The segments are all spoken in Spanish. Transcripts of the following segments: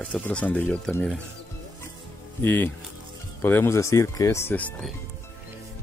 Ahí está otra sandillota, mire. Y podemos decir que es este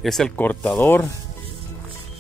es el cortador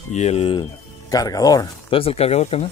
y el cargador. ¿Tú eres el cargador, canal?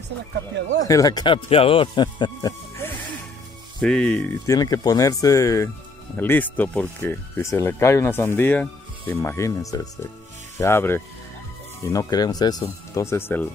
es el acapeador. El acapeador. sí, tiene que ponerse listo porque si se le cae una sandía, imagínense, se, se abre y no queremos eso. Entonces el,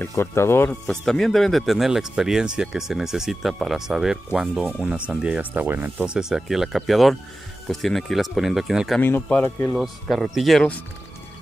el cortador, pues también deben de tener la experiencia que se necesita para saber cuándo una sandía ya está buena. Entonces aquí el acapeador, pues tiene que irlas poniendo aquí en el camino para que los carretilleros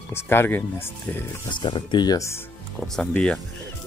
pues carguen este, las carretillas con sandía.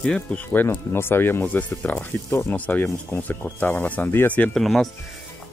Y pues bueno, no sabíamos de este trabajito, no sabíamos cómo se cortaban las sandías, siempre nomás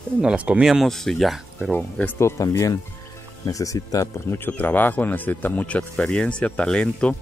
eh, nos las comíamos y ya, pero esto también necesita pues mucho trabajo, necesita mucha experiencia, talento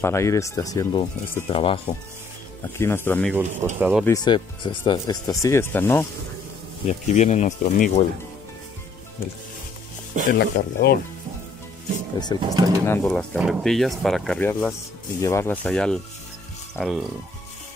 para ir este, haciendo este trabajo. Aquí nuestro amigo el cortador dice, pues esta, esta sí, esta no. Y aquí viene nuestro amigo el, el, el acarreador. Es el que está llenando las carretillas para cargarlas y llevarlas allá al, al,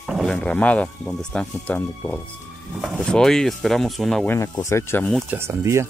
a la enramada donde están juntando todas. Pues hoy esperamos una buena cosecha, mucha sandía.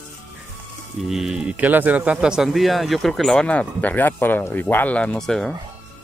¿Y, qué le hacen tanta sandía? Yo creo que la van a carrear para iguala, no sé. ¿eh?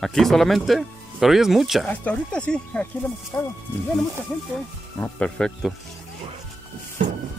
¿Aquí solamente? Pero hoy es mucha. Hasta ahorita sí, aquí la hemos sacado. Viene mucha gente. ¿eh? Ah, perfecto.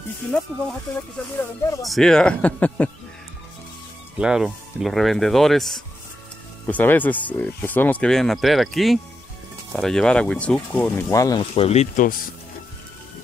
Y si no, pues vamos a tener que salir a vender, ¿va? Sí, ¿eh? claro. Y los revendedores, pues a veces eh, pues son los que vienen a traer aquí para llevar a Huitzuco, igual en los pueblitos.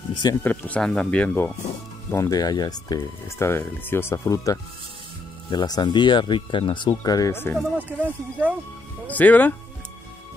Y siempre pues andan viendo donde haya este, esta deliciosa fruta de la sandía rica en azúcares. En... que vean su video. Sí, ¿verdad?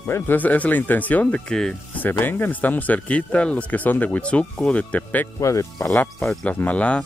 Bueno, pues esa es la intención de que se vengan, estamos cerquita, los que son de Huitzuco, de Tepecua, de Palapa, de Tlasmalá,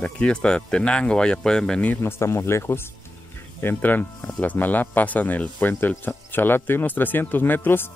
de aquí hasta Tenango, vaya, pueden venir, no estamos lejos. Entran a Tlasmalá, pasan el puente del Cha- Chalate, unos 300 metros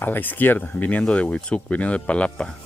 a la izquierda, viniendo de Huitzuco, viniendo de Palapa.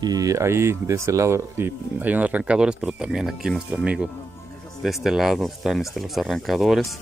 Y ahí de ese lado y hay unos arrancadores, pero también aquí nuestro amigo de este lado están este, los arrancadores.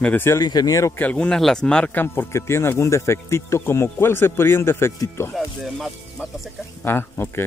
Me decía el ingeniero que algunas las marcan porque tienen algún defectito, como cuál se podría un defectito. Las de mat- mata seca, Ah, ok.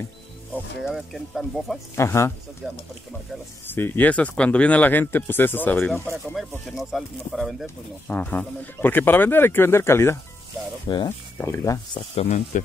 o que a están bofas, Ajá, esas ya mejor hay que marcarlas. sí. Y esas cuando viene la gente, pues esas abrimos. están para comer porque no salen no para vender, pues no. Ajá. Para- Porque para vender hay que vender calidad, Claro. ¿verdad? Calidad, exactamente.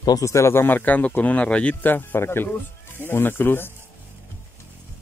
Entonces usted las va marcando con una rayita para Una que cruz. una cruz.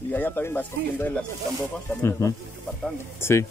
Y allá también vas cogiendo de las que están bofas, también las vas apartando. Sí.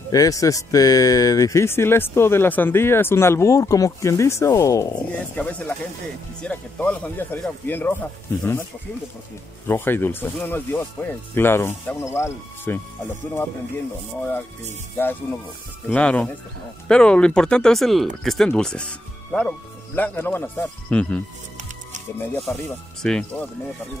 Es este difícil esto de la sandía, es un albur, como quien dice, o Sí, es que a veces la gente quisiera que todas las sandías salieran bien rojas, pero no es posible porque roja y dulce. pues uno no es Dios, pues. Claro, Ya uno va al- sí. a lo que uno va aprendiendo, no a que ya es uno especialista Claro. en esto, no. Pero lo importante es el que estén dulces. Claro, blancas no van a estar, de media para arriba, Sí. todas de media para arriba.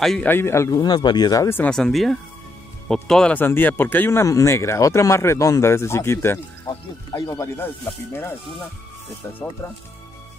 ¿Hay, ¿Hay algunas variedades en la sandía? ¿O toda la sandía? Porque hay una negra, otra más redonda, de esa Ah, sí, chiquita. sí, Aquí hay dos variedades. La primera es una, esta es otra.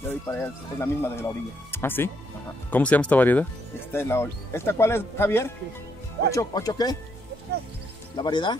Y ahí para allá es la misma de la orilla. Ah, sí. Ajá. ¿Cómo se llama esta variedad? Esta es la orilla. ¿Esta cuál es, Javier? ¿Ocho, ocho qué? ¿La variedad?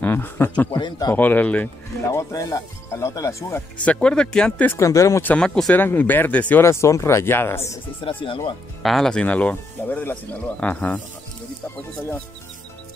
Ah, 840. Órale. La otra es la, la otra la Sugar. ¿Se acuerda que antes cuando éramos chamacos eran verdes y ahora son rayadas? Esa esa era Sinaloa. Ah, la Sinaloa. La verde es la Sinaloa. Ajá. Ajá. Y ahorita pues esa ya,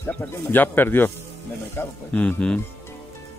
ya perdió el mercado. Ya perdió. En el mercado pues. Ujú.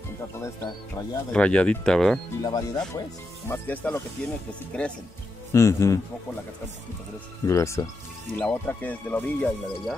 Entra toda esta rayada. y- Rayadita, ¿verdad? Y la variedad pues. Más que esta lo que tiene es que sí crecen. Ujú. Un poco la que está un poquito gruesa. Gruesa. y la otra que es de la orilla y la de allá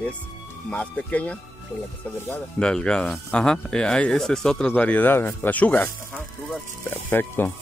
es más pequeña, pero la que está delgada. Delgada. Ajá. eh, hay, esa es otra variedad. La sugar. Ajá, sugar. Perfecto.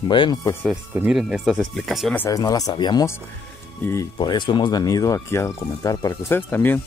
Bueno, pues este, miren, estas explicaciones a veces no las sabíamos y por eso hemos venido aquí a documentar para que ustedes también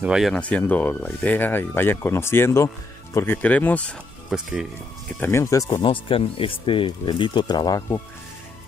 vayan haciendo la idea y vayan conociendo, porque queremos pues que, que también ustedes conozcan este bendito trabajo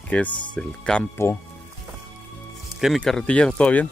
que es el campo. ¿Qué mi carretillero? ¿Todo bien?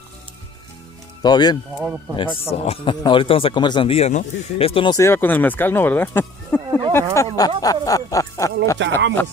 ¿Todo bien? Todo Eso. perfecto. señor. Ahorita vamos a comer sandía, ¿no? Sí, sí. Esto no se lleva con el mezcal, ¿no? ¿Verdad? No, no, no, pero no lo echamos.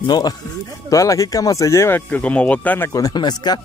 No, toda la jícama se lleva como botana con el mezcal.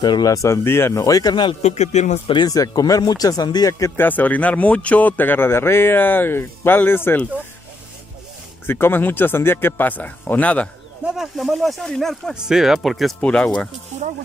Pero la sandía no. Oye, carnal, tú que tienes experiencia, comer mucha sandía, ¿qué te hace? ¿Orinar mucho? ¿Te agarra diarrea? ¿Cuál es el...? Si comes mucha sandía, ¿qué pasa? ¿O nada? Nada, nomás lo hace orinar, pues. Sí, ¿verdad? Porque es pura agua. Es pura agua.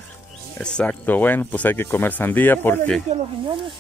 Exacto, bueno, pues hay que comer sandía porque...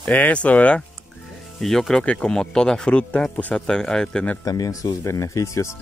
Eso, ¿verdad? Y yo creo que como toda fruta, pues ha, de tener también sus beneficios.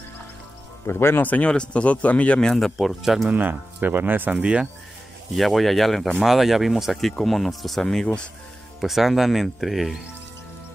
Pues bueno, señores, nosotros a mí ya me anda por echarme una rebanada de sandía y ya voy allá a la enramada. Ya vimos aquí cómo nuestros amigos pues andan entre,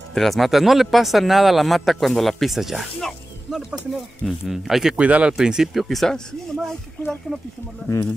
entre las matas. No le pasa nada a la mata cuando la pisas ya. No, no le pasa nada. Hay que cuidarla al principio, quizás. Sí, nomás hay que cuidar que no pisemos la Ujú.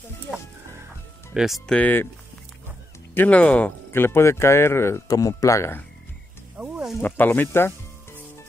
sandía. Este, ¿qué es lo que le puede caer eh, como plaga? Ah, La palomita.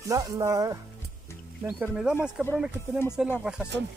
La, la, la enfermedad más cabrona que tenemos es la rajazón.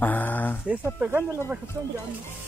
Ah, Esa pegando la rajazón ya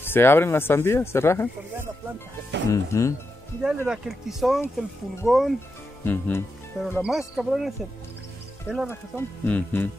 ¿se abren las sandías? ¿Se rajan? colgar la planta. Ujú, Y ya le da que el tizón, que el pulgón, ujú, pero la más cabrona es, el- es la rajazón. ujú.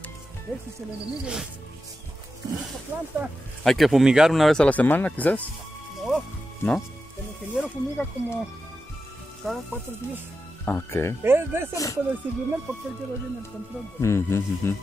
Ese es el enemigo de planta. Hay que fumigar una vez a la semana, quizás, No, ¿no? el ingeniero fumiga como cada cuatro días. Ah, Ok. Es de eso le puedo decir bien porque él lleva bien el control. Ujú, ujú.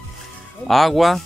Agua,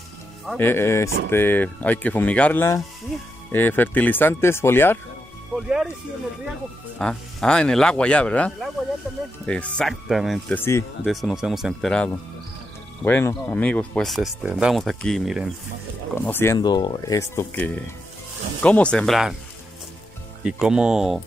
Agua, eh, este, hay que fumigarla. sí, Eh, fertilizantes, foliar. foliares y en el riego. Ah, ah, en el agua ya, ¿verdad? El agua ya también. Exactamente, sí, de eso nos hemos enterado. Bueno, amigos, pues este, andamos aquí, miren, conociendo esto que, cómo sembrar y cómo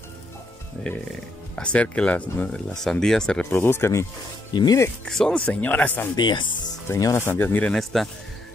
eh, hacer que las, las sandías se reproduzcan. Y, y mire, son señoras sandías, señoras sandías, miren esta,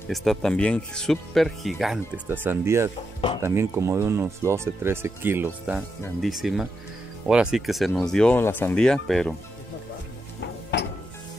está también súper gigante, esta sandía también como de unos 12, 13 kilos, está grandísima. Ahora sí que se nos dio la sandía, pero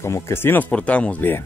como que sí nos portamos bien.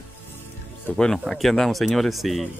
Pues bueno, aquí andamos señores y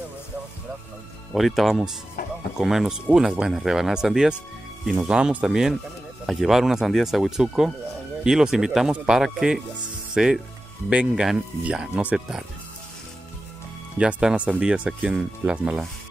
ahorita vamos a comernos unas buenas rebanadas sandías y nos vamos también a llevar unas sandías a Huitzuco y los invitamos para que se vengan ya, no se tarden. Ya están las sandías aquí en Las Malas.